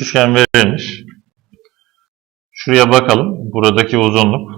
Üçgen verilmiş. Şuraya bakalım. Buradaki uzunluk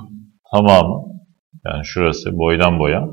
tamamı. Yani şurası boydan boya.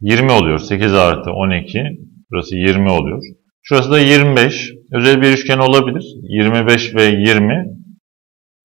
20 oluyor. 8 artı 12. Burası 20 oluyor. Şurası da 25. Özel bir üçgen olabilir. 25 ve 20.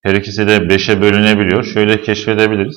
Her ikisi de 5'e bölünebiliyor. Şöyle keşfedebiliriz.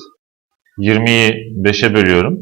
20'yi 5'e bölüyorum.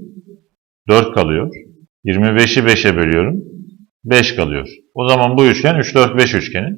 4 kalıyor. 25'i 5'e bölüyorum. 5 kalıyor. O zaman bu üçgen 3, 4, 5 üçgeni.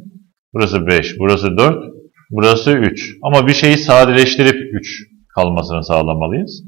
Burası 5, burası 4, burası 3. Ama bir şeyi sadeleştirip 3 kalmasını sağlamalıyız.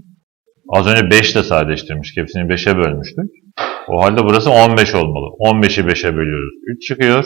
Az önce 5 de sadeleştirmiştik. Hepsini 5'e bölmüştük. O halde burası 15 olmalı. 15'i 5'e bölüyoruz. 3 çıkıyor.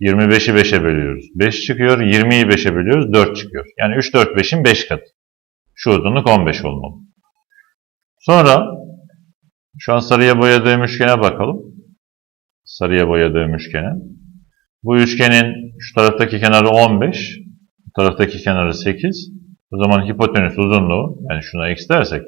25'i 5'e bölüyoruz. 5 çıkıyor. 20'yi 5'e bölüyoruz. 4 çıkıyor. Yani 3, 4, 5'in 5 katı. Şu uzunluk 15 olmalı. Sonra şu an sarıya boyadığım üçgene bakalım. Sarıya boyadığım üçgene. Bu üçgenin şu taraftaki kenarı 15, bu taraftaki kenarı 8. O zaman hipotenüs uzunluğu, yani şuna x dersek,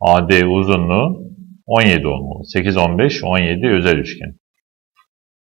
AD uzunluğu 17 olmalı. 8, 15, 17 özel üçgen.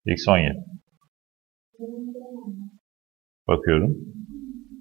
X 17. Bakıyorum.